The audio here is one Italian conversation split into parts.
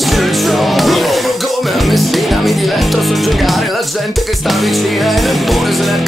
Come a Messina mi diletto a soggiogare la gente che sta vicina e neppure se ne accorge.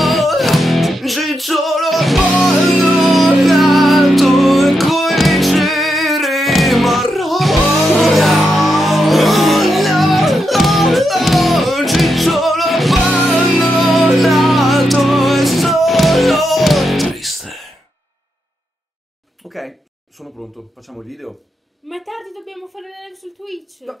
Ok, sono pronto, facciamo il video. Ma tardi dobbiamo fare la live su Twitch. No,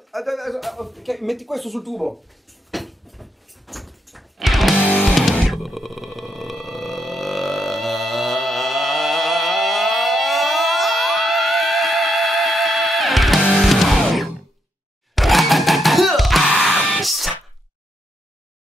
okay, metti questo sul tubo.